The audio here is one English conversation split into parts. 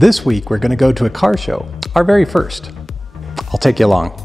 This week we're going to go to a car show, our very first. I'll take you along.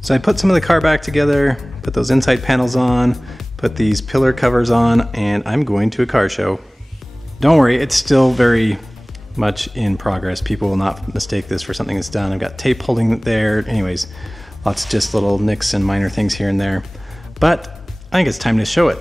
So I put some of the car back together, put those inside panels on, put these pillar covers on, and I'm going to a car show. Don't worry, it's still very much in progress. People will not mistake this for something that's done. I've got tape holding it there. Anyways, lots of just little nicks and minor things here and there. But I think it's time to show it.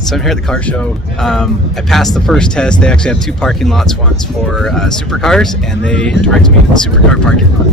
So I'm here at the car show. Um, I passed the first test. They actually have two parking lots, one's for uh, supercars, and they directed me to the supercar parking lot.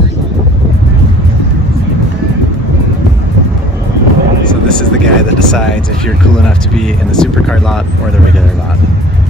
So this is the guy that decides if you're cool enough to be in the supercar lot or the regular lot.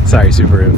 Sorry, Subaru.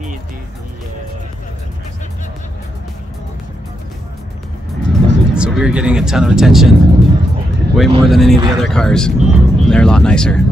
So we are getting a ton of attention, way more than any of the other cars. And they're a lot nicer.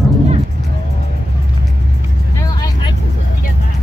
I, I completely get that.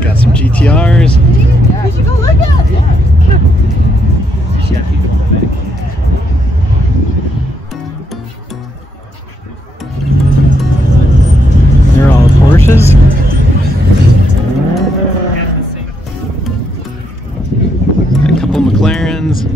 Got some GTRs. We should go look at it. They're. A couple McLarens.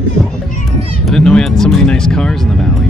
I didn't know we had so many nice cars in the valley.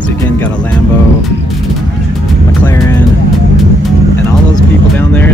So again, got a Lambo,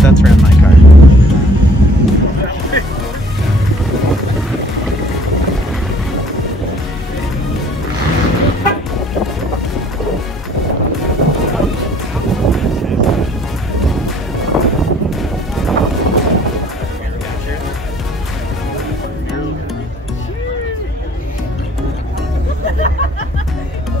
that's around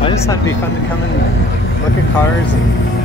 I just thought it'd be fun to come and look at cars and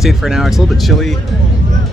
stayed for an hour. It's a little bit chilly,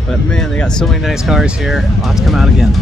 but man, they got so many nice cars here. I'll have to come out again.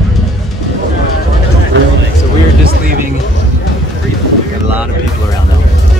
So we are just leaving. A lot of people around though.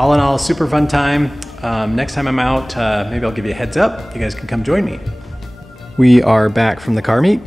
All in all, super fun time. Um, next time I'm out, uh, maybe I'll give you a heads up. You guys can come join me. We are back from the car meet.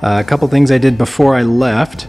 Uh, a couple things I did before I left.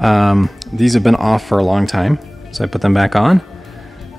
Um, these have been off for a long time, so I put them back on.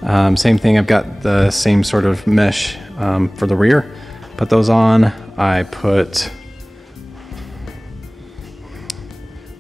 Um, same thing, I've got the same sort of mesh um, for the rear. Put those on. I put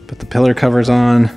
put the pillar covers on.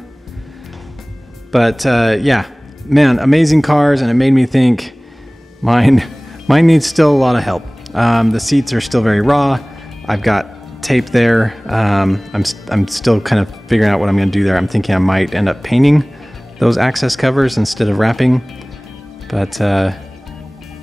But uh, yeah, man, amazing cars, and it made me think mine mine needs still a lot of help. Um, the seats are still very raw. I've got tape there. Um, I'm I'm still kind of figuring out what I'm going to do there. I'm thinking I might end up painting those access covers instead of wrapping. But uh,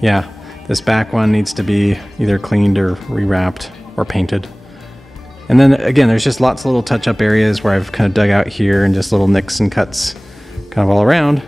yeah, this back one needs to be either cleaned or rewrapped or painted. And then again, there's just lots of little touch-up areas where I've kind of dug out here and just little nicks and cuts kind of all around.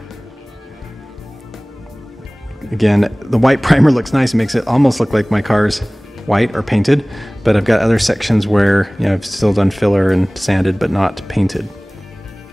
Again, the white primer looks nice. It makes it almost look like my car's white or painted, but I've got other sections where you know I've still done filler and sanded, but not painted.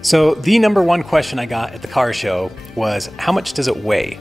So the number one question I got at the car show was how much does it weigh?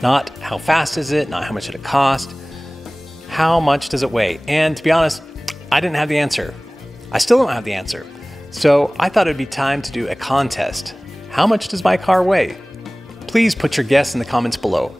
Not how fast is it, not how much did it cost, how much does it weigh? And to be honest, I didn't have the answer. I still don't have the answer. So I thought it'd be time to do a contest. How much does my car weigh? Please put your guess in the comments below.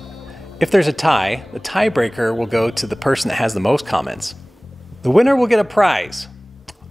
If there's a tie, the tiebreaker will go to the person that has the most comments. The winner will get a prize.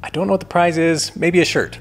I don't know what the prize is, maybe a shirt.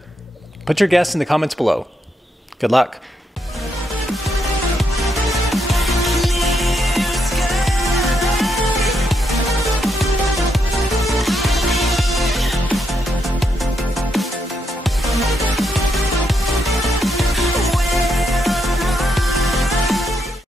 Put your guess in the comments below. Good luck.